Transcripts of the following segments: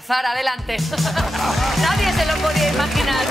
Zara, adelante. Nadie se lo podía imaginar.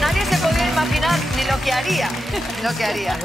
Nadie se podía imaginar ni lo que haría. Ni lo que haría.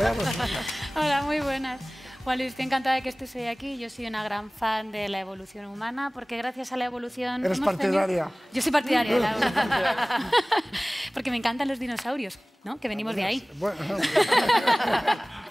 Hola, muy buenas. Juan Luis, estoy encantada de que estés hoy aquí. Yo soy una gran fan de la evolución humana, porque gracias a la evolución... ¿Eres tenido- partidaria? Yo soy partidaria de la evolución. porque me encantan los dinosaurios, ¿no? Que venimos de ahí. Bueno,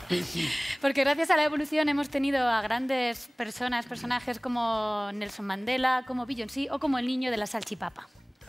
Porque gracias a la evolución hemos tenido a grandes personas, personajes como Nelson Mandela, como Beyoncé o como el niño de la salchipapa.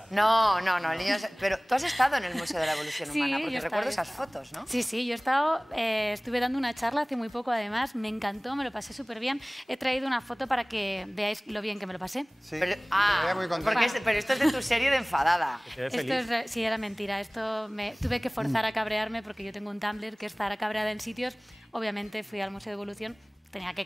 No, no, no. el niño Pero tú has estado en el Museo de la Evolución Sí, Humana, porque recuerdo esas fotos, ¿no? Sí, sí, yo he estado, eh, estuve dando una charla hace muy poco además, me encantó, me lo pasé súper bien. He traído una foto para que veáis lo bien que me lo pasé. Sí, Pero, ah, muy porque es- pero esto es de tu serie de enfadada. Esto es, re- sí, era mentira. Esto me tuve que forzar a cabrearme porque yo tengo un Tumblr que es estar cabreada en sitios. Obviamente fui al Museo de Evolución, tenía que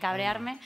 cabrearme.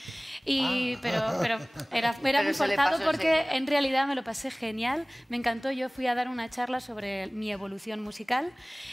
Y, pero, pero era, era Pero muy forzado porque en realidad me lo pasé genial. Me encantó. Yo fui a dar una charla sobre mi evolución musical.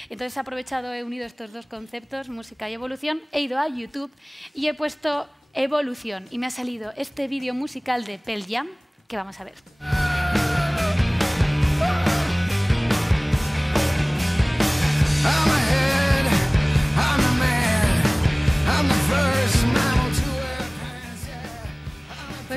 Entonces he aprovechado, he unido estos dos conceptos, música y evolución. He ido a YouTube y he puesto evolución y me ha salido este vídeo musical de Pearl Jam que vamos a ver.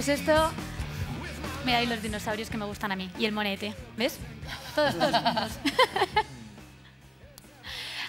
Pues esto, mira los dinosaurios que me gustan a mí y el monete, ¿ves? Todos, todos juntos.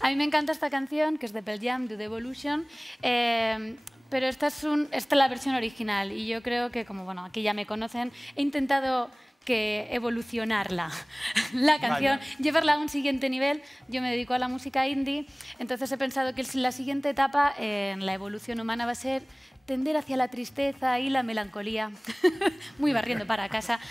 A mí me encanta esta canción, que es de Pearl Jam, de The Evolution, eh, pero esta es, un- esta es la versión original y yo creo que, como bueno, aquí ya me conocen, he intentado que evolucionarla, la canción, llevarla a un siguiente nivel. Yo me dedico a la música indie, entonces he pensado que la siguiente etapa en la evolución humana va a ser tender hacia la tristeza y la melancolía, muy barriendo para casa.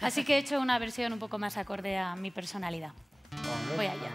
Así que he hecho una versión un poco más acorde a mi personalidad. Voy allá.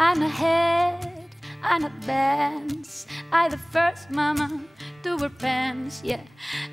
I'm ahead, I'm advance. I the first mama to wear pants. Yeah,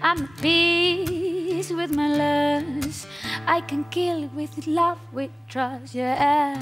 I'm at peace with my lust. I can kill with love, with trust. Yeah,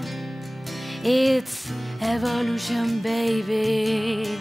it's evolution, baby.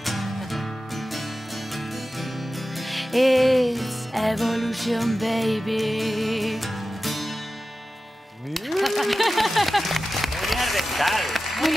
It's evolution, baby. Muy. Muy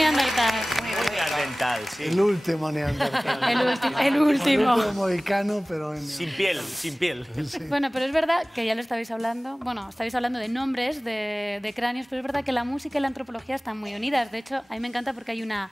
neandertal. Sí. el último neandertal. El, ulti- el El último. último mohicano, pero en... Sin piel, sin piel. Bueno, pero es verdad que ya lo estabais hablando, bueno, estabais hablando de nombres, de, de cráneos, pero es verdad que la música y la antropología están muy unidas. De hecho, a mí me encanta porque hay una,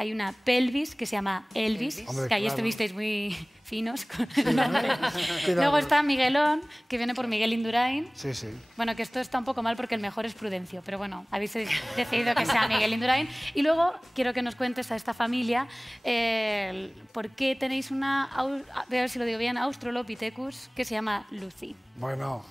hay una pelvis que se llama Elvis, Hombre, que ahí claro. estuvisteis muy finos. Pero- Luego está Miguelón, que viene por Miguel Indurain. Sí, sí. Bueno, que esto está un poco mal porque el mejor es Prudencio, pero bueno, habéis decidido que sea Miguel Indurain. Y luego quiero que nos cuentes a esta familia eh, por qué tenéis una, a ver si lo digo bien, Australopithecus que se llama Lucy. Bueno,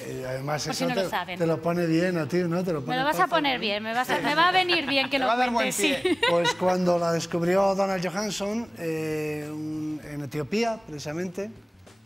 eh, además si eso no lo te, saben. te lo pone bien a ti, ¿no? Te lo Me lo vas a poner bien, me, vas a- me va a venir bien que Te lo va a dar buen sí. Pues cuando la descubrió Donald Johansson eh, un- en Etiopía, precisamente,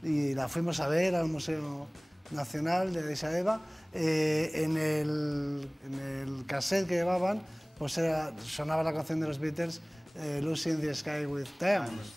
y la fuimos a ver al Museo Nacional de Addis Abeba, eh, en, el, en el cassette que llevaban, pues era, sonaba la canción de los Beatles, eh, Lucy in the Sky with Diamonds.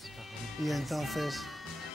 Y entonces,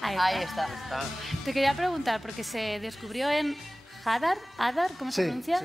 Ahí Ahí está. está. Te quería preguntar, porque se descubrió en Hadar, Hadar, ¿cómo se sí, pronuncia? sí,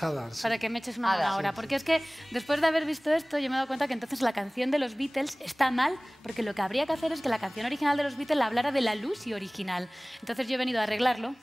Hadar, sí. Para que me eches una Hadar, buena sí, hora. Porque es que después de haber visto esto, yo me he dado cuenta que entonces la canción de los Beatles está mal, porque lo que habría que hacer es que la canción original de los Beatles hablara de la Lucy original. Entonces yo he venido a arreglarlo,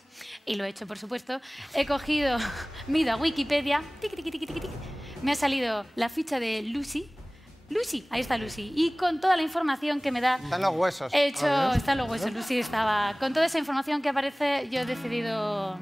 y lo he hecho, por supuesto. He cogido, me he ido a Wikipedia, me ha salido la ficha de Lucy. Lucy, ahí está Lucy. Y con toda la información que me da Están los huesos. He hecho, está los huesos, Lucy estaba. Con toda esa información que aparece, yo he decidido.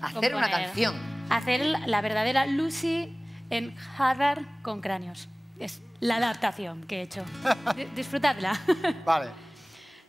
Hacer una canción. Hacer la verdadera Lucy en Hadar con cráneos. Es la adaptación que he hecho. Di- Disfrutadla. Vale.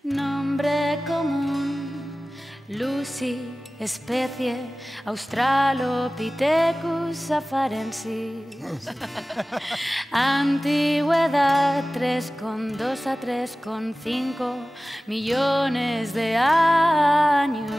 Nombre común, Lucy, especie Australopithecus afarensis. Antigüedad 3,2 a 3,5 millones de años.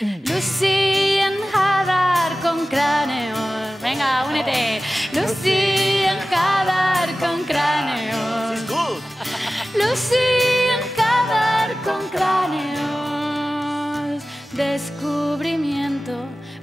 Lucy en Hadar con cráneos. Venga, únete. Lucy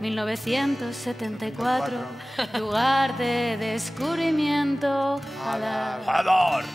1974, lugar de descubrimiento. Hadar.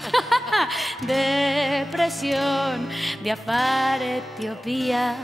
Depresión, Diafar, Etiopía,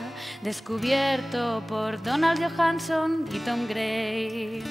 descubierto por Donald Johansson y Tom Gray.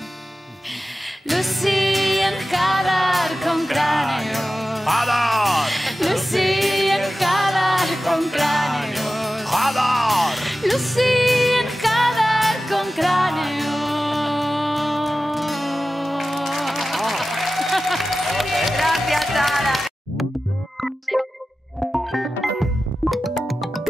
Lucy en Hadar con cráneo. ¡Hadar! Lucy en Hadar con cráneo. ¡Hadar! Lucy